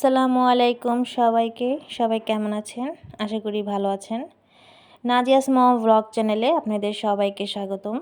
আসসালামু আলাইকুম সবাইকে। সবাই কেমন আছেন? আশা করি ভালো আছেন। নাজিয়াস মম ব্লগ চ্যানেলে আপনাদের সবাইকে স্বাগতম।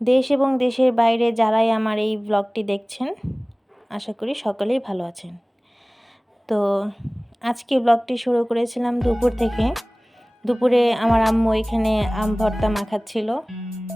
দেশ এবং দেশের বাইরে যারাই আমার এই ব্লগটি দেখছেন, আশা করি সকলেই ভালো আছেন। তো আজকে ব্লগটি শুরু করেছিলাম দুপুর থেকে। দুপুরে আমার আম্মু এখানে আম ভর্তা মাখাচ্ছিল।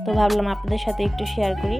তো ভাবলাম আপনাদের সাথে একটু শেয়ার করি।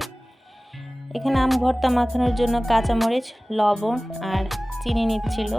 এখানে আম ভর্তা মাখানোর জন্য কাঁচামরিচ, লবণ আর চিনি নিচ্ছিল।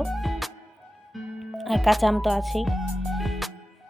আর কাঁচা আম তো আছেই।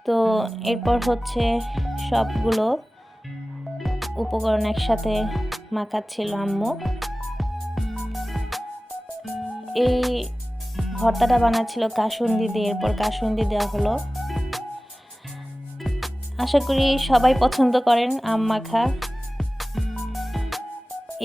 তো এরপর হচ্ছে সবগুলো উপকরণ একসাথে মাখাচ্ছিল আম্মু। এই ভর্তাটা বানাচ্ছিল কাসুন্দি দিয়ে, এরপর কাসুন্দি দেওয়া হলো। আশা করি সবাই পছন্দ করেন আম মাখা।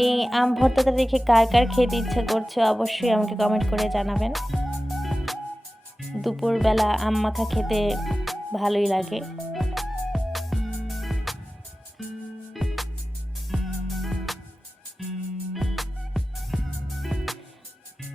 এই আম ভর্তাটা দেখে কার কার খেতে ইচ্ছে করছে অবশ্যই আমাকে কমেন্ট করে জানাবেন। দুপুরবেলা আম মাখা খেতে ভালোই লাগে।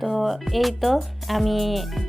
তো এই তো আমি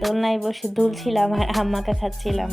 দোলনায় বসে দুলছিলাম আর আম মাখা খাচ্ছিলাম।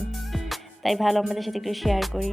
তাই ভালো আমাদের সাথে একটু শেয়ার করি।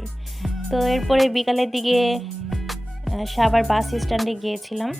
তো এরপরে বিকালের দিকে সাবার বাস স্ট্যান্ডে গিয়েছিলাম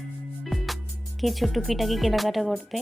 কিছু টুকিটাকি কেনাকাটা করতে।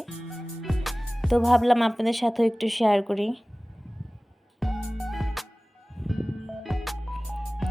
তো ভাবলাম আপনাদের সাথেও একটু শেয়ার করি।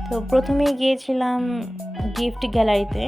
তো প্রথমেই গিয়েছিলাম গিফট গ্যালারিতে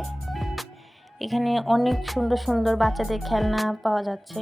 এখানে অনেক সুন্দর সুন্দর বাচ্চাদের খেলনা পাওয়া যাচ্ছে।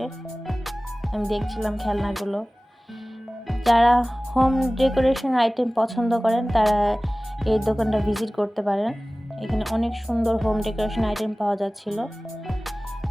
আমি দেখছিলাম খেলনাগুলো। যারা হোম ডেকোরেশন আইটেম পছন্দ করেন তারা এই দোকানটা ভিজিট করতে পারেন। এখানে অনেক সুন্দর হোম ডেকোরেশন আইটেম পাওয়া যাচ্ছিল।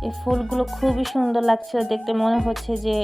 এই ফুলগুলো খুবই সুন্দর লাগছিল দেখতে, মনে হচ্ছে যে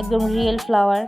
একদম রিয়েল ফ্লাওয়ার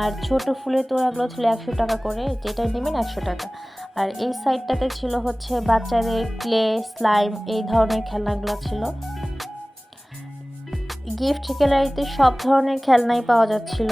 আর ছোট ফুলের তোড়াগুলো ছিল একশো টাকা করে, যেটা নেবেন একশো টাকা। আর এই সাইডটাতে ছিল হচ্ছে বাচ্চাদের ক্লে স্লাইম এই ধরনের খেলনাগুলো ছিল। গিফট গ্যালারিতে সব ধরনের খেলনাই পাওয়া যাচ্ছিল।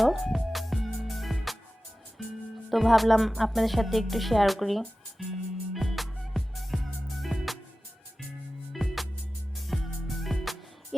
তো ভাবলাম আপনাদের সাথে একটু শেয়ার করি।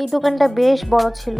এই দোকানটা বেশ বড় ছিল।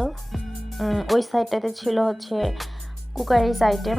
ওই সাইডটাতে ছিল হচ্ছে কুকারিজ আইটেম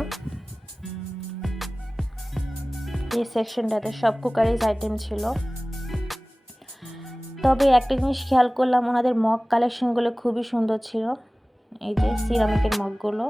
এই সেকশনটাতে সব কুকারিজ আইটেম ছিল। তবে একটা জিনিস খেয়াল করলাম, ওনাদের মগ কালেকশনগুলো খুবই সুন্দর ছিল। এই যে সিরামিকের মগগুলো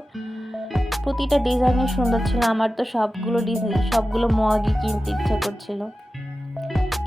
প্রতিটা ডিজাইনই সুন্দর ছিল, আমার তো সবগুলো ডিজাইন সবগুলো মগই কিনতে ইচ্ছা করছিল।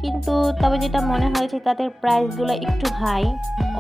কিন্তু তবে যেটা মনে হয়েছে, তাদের প্রাইসগুলো একটু হাই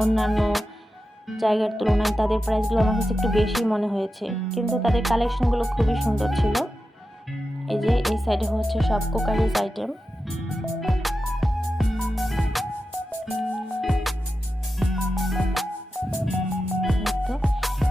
অন্যান্য জায়গার তুলনায় তাদের প্রাইসগুলো আমার কাছে একটু বেশি মনে হয়েছে। কিন্তু তাদের কালেকশনগুলো খুবই সুন্দর ছিল। এই যে, এই সাইডে হচ্ছে সব কোকারিজ আইটেম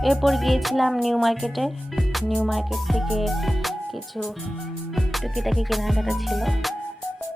এরপর গিয়েছিলাম নিউ মার্কেটে নিউ মার্কেট থেকে কিছু টুকিটাকি কেনাকাটা ছিল।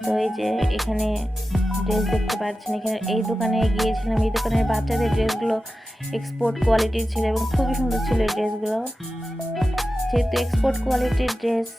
তো এই যে এখানে ড্রেস দেখতে পাচ্ছেন, এখানে এই দোকানে গিয়েছিলাম। এই দোকানের বাচ্চাদের ড্রেসগুলো এক্সপোর্ট কোয়ালিটির ছিল এবং খুবই সুন্দর ছিল এই ড্রেসগুলো যেহেতু এক্সপোর্ট কোয়ালিটির ড্রেস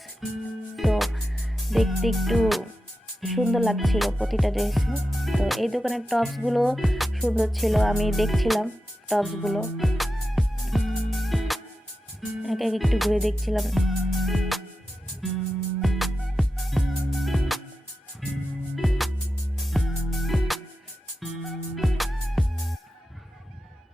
তো দেখতে একটু সুন্দর লাগছিল প্রতিটা ড্রেস তো এই দোকানের টপসগুলো সুন্দর ছিল, আমি দেখছিলাম টপসগুলো এক এক একটু ঘুরে দেখছিলাম।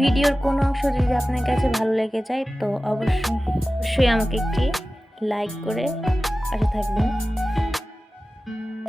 ভিডিওর কোনো অংশ যদি আপনার কাছে ভালো লেগে যায়, তো অবশ্যই অবশ্যই আমাকে একটি লাইক করে পাশে থাকবেন।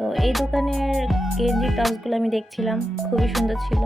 তো এই দোকানের গেঞ্জি টপসগুলো আমি দেখছিলাম, খুবই সুন্দর ছিল।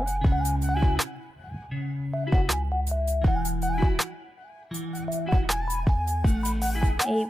এই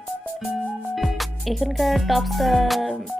এখানকার টপস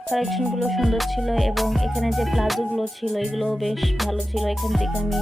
কালেকশনগুলো সুন্দর ছিল এবং এখানে যে প্লাজোগুলো ছিল এগুলো বেশ ভালো ছিল। এখান থেকে আমি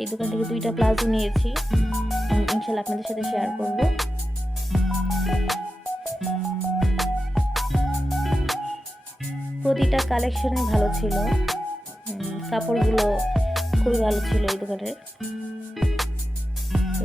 এই দোকান থেকে দুইটা প্লাজো নিয়েছি। ইনশাল্লাহ আপনাদের সাথে শেয়ার করব। প্রতিটা কালেকশনই ভালো ছিল। কাপড়গুলো খুবই ভালো ছিল এই দোকানের।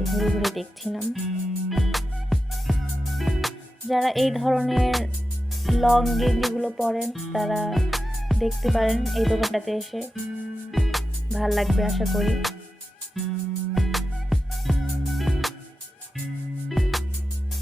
ঘুরে ঘুরে দেখছিলাম। যারা এই ধরনের লং গেঞ্জিগুলো পরেন, তারা দেখতে পারেন এই দোকানটাতে এসে। ভালো লাগবে আশা করি।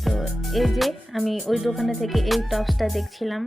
তো এই যে আমি ওই দোকানে থেকে এই টপসটা দেখছিলাম।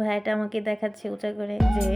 ভাইয়াটা আমাকে দেখাচ্ছে উঁচা করে যে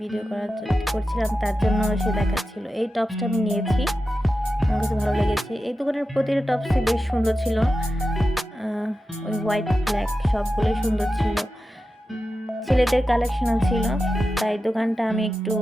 ভিডিও করার করছিলাম, তার জন্য সে দেখাচ্ছিল। এই টপসটা আমি নিয়েছি, আমার কাছে ভালো লেগেছে। এই দোকানের প্রতিটা টপসই বেশ সুন্দর ছিল। ওই হোয়াইট ব্ল্যাক সবগুলোই সুন্দর ছিল। ছেলেদের কালেকশনও ছিল, তাই দোকানটা আমি একটু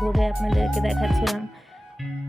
ঘুরে আপনাদেরকে দেখাচ্ছিলাম।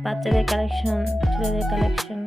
বাচ্চাদের কালেকশন ছেলেদের কালেকশন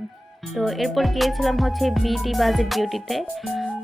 তো এরপর গিয়েছিলাম হচ্ছে বিটি বাজেট বিউটিতে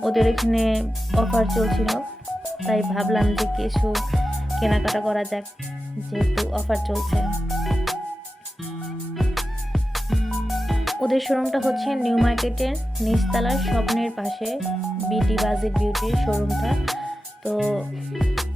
ওদের এখানে অফার চলছিল। তাই ভাবলাম যে কিছু কেনাকাটা করা যাক, যেহেতু অফার চলছে। ওদের শোরুমটা হচ্ছে নিউ মার্কেটের নিচতলার স্বপ্নের পাশে বিটি বাজেট বিউটির শোরুমটা তো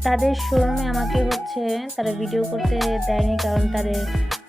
তাদের শোরুমে আমাকে হচ্ছে তারা ভিডিও করতে দেয়নি কারণ তাদের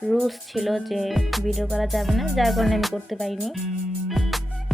রুলস ছিল যে ভিডিও করা যাবে না, যার কারণে আমি করতে পারিনি।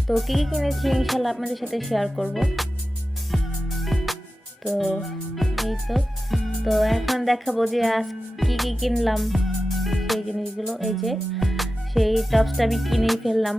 তো কী কী কিনেছি ইনশাল্লাহ আপনাদের সাথে শেয়ার করব। তো এই তো তো এখন দেখাবো যে আজ কী কী কিনলাম। সেই জিনিসগুলো, এই যে সেই টপসটা আমি কিনেই ফেললাম।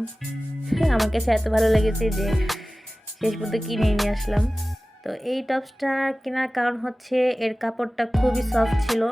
আমার কাছে এত ভালো লেগেছে যে শেষ পর্যন্ত কিনে নিয়ে আসলাম। তো এই টপসটা কেনার কারণ হচ্ছে এর কাপড়টা খুবই সফট ছিল।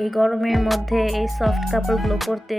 এই গরমের মধ্যে এই সফট কাপড়গুলো পরতে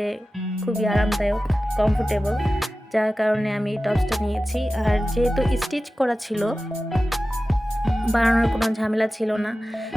খুবই আরামদায়ক কমফোর্টেবল যার কারণে আমি এই টপসটা নিয়েছি। আর যেহেতু স্টিচ করা ছিল বানানোর কোনো ঝামেলা ছিল না।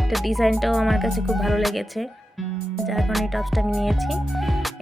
তো ডিজাইনটাও আমার কাছে খুব ভালো লেগেছে। যার কারণে এই টপসটা আমি নিয়েছি।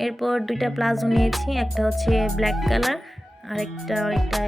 এরপর দুইটা প্লাজো নিয়েছি। একটা হচ্ছে ব্ল্যাক কালার আর একটা অনেকটা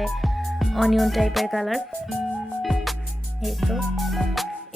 অনিয়ন টাইপের কালার এই তো।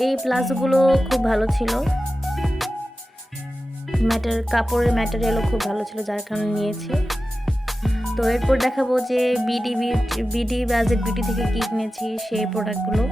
এই প্লাজোগুলো খুব ভালো ছিল। ম্যাটার কাপড়ের ম্যাটেরিয়ালও খুব ভালো ছিল, যার কারণে নিয়েছি। তো এরপর দেখাবো যে বিডি বিডি বাজেট বিডি থেকে কী কিনেছি সেই প্রোডাক্টগুলো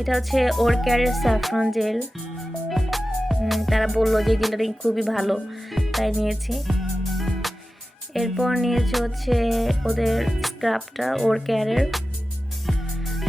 এটা হচ্ছে ওর ক্যারের স্যাফরন জেল। তারা বলল যে জেলটা খুবই ভালো, তাই নিয়েছি। এরপর নিয়েছি হচ্ছে ওদের স্ক্রাবটা ওর কেয়ারের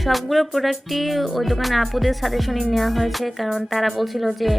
সবগুলো প্রোডাক্টই ওই দোকানে আপুদের সাজেশনই নেওয়া হয়েছে, কারণ তারা বলছিল যে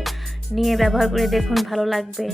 নিয়ে ব্যবহার করে দেখুন ভালো লাগবে,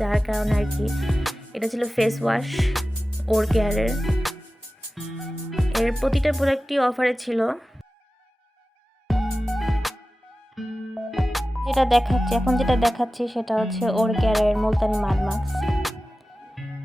যার কারণে আর কি। এটা ছিল ফেস ওয়াশ ওর কেয়ারের এর প্রতিটা প্রোডাক্টই অফারে ছিল। যেটা দেখাচ্ছি, এখন যেটা দেখাচ্ছি সেটা হচ্ছে ওর ক্যারের মুলতানি মাড মাস্ক।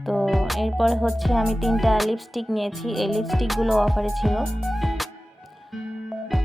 তো এরপরে হচ্ছে আমি তিনটা লিপস্টিক নিয়েছি। এই লিপস্টিকগুলো অফারে ছিল।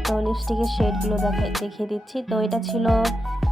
তো লিপস্টিকের শেডগুলো দেখাই দেখিয়ে দিচ্ছি। তো এটা ছিল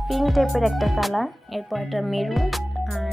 পিঙ্ক টাইপের একটা কালার এরপর একটা মেরুন আর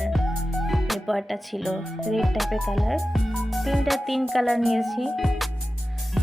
এরপর একটা ছিল রেড টাইপের কালার তিনটা, তিন কালার নিয়েছি।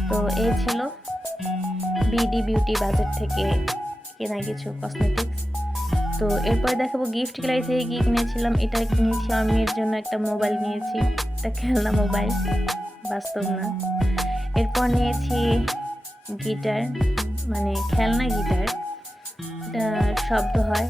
তো এই ছিল বিডি বিউটি বাজার থেকে কেনা কিছু কসমেটিক্স তো এরপর দেখাবো গিফট ক্লাই থেকে কী কিনেছিলাম, এটা কিনেছি আমার মেয়ের জন্য একটা মোবাইল নিয়েছি। একটা খেলনা মোবাইল বাস্তব না। এরপর নিয়েছি গিটার মানে খেলনা গিটার শব্দ হয়।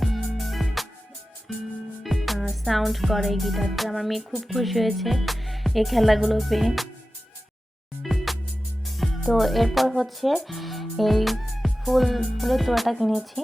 সাউন্ড করে গিটারটা আমার মেয়ে খুব খুশি হয়েছে এই খেলাগুলো পেয়ে। তো এরপর হচ্ছে এই ফুল, ফুলের তোড়াটা কিনেছি।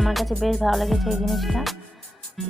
আমার কাছে বেশ ভালো লেগেছে এই জিনিসটা।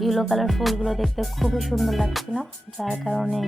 ইয়েলো কালার ফুলগুলো দেখতে খুবই সুন্দর লাগছিল, যার কারণে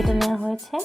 এটা নেওয়া হয়েছে।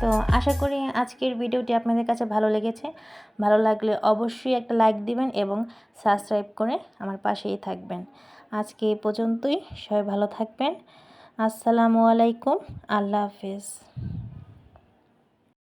তো আশা করি আজকের ভিডিওটি আপনাদের কাছে ভালো লেগেছে। ভালো লাগলে অবশ্যই একটা লাইক দিবেন এবং সাবস্ক্রাইব করে আমার পাশেই থাকবেন। আজকে এই পর্যন্তই, সবাই ভালো থাকবেন। আসসালামু আলাইকুম, আল্লাহ হাফেজ।